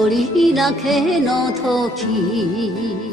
一人だけの時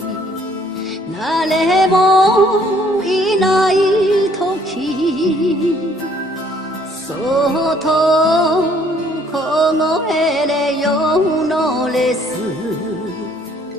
誰もいない時そっと凍えれよのレス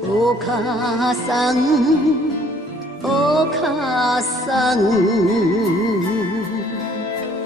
お母さんお母さん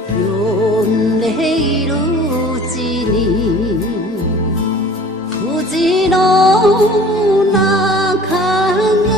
呼んでいる。の中が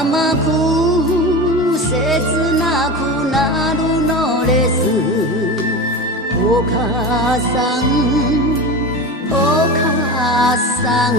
甘く切なくなるのです。お母さんお母さん。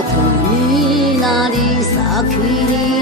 後になり先に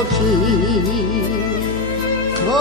と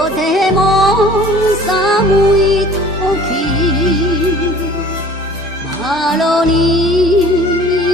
ても寒い時窓に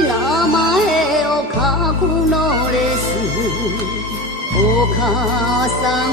名前を書くのです。お母さん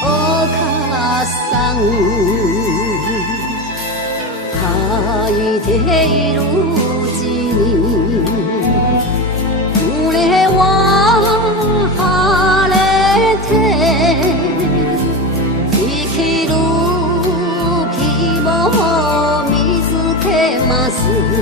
お母さん。書いているうちに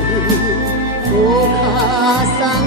お母さん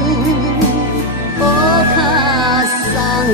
お母さん。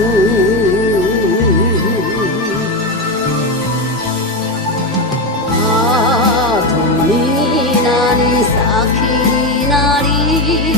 後になり先になり。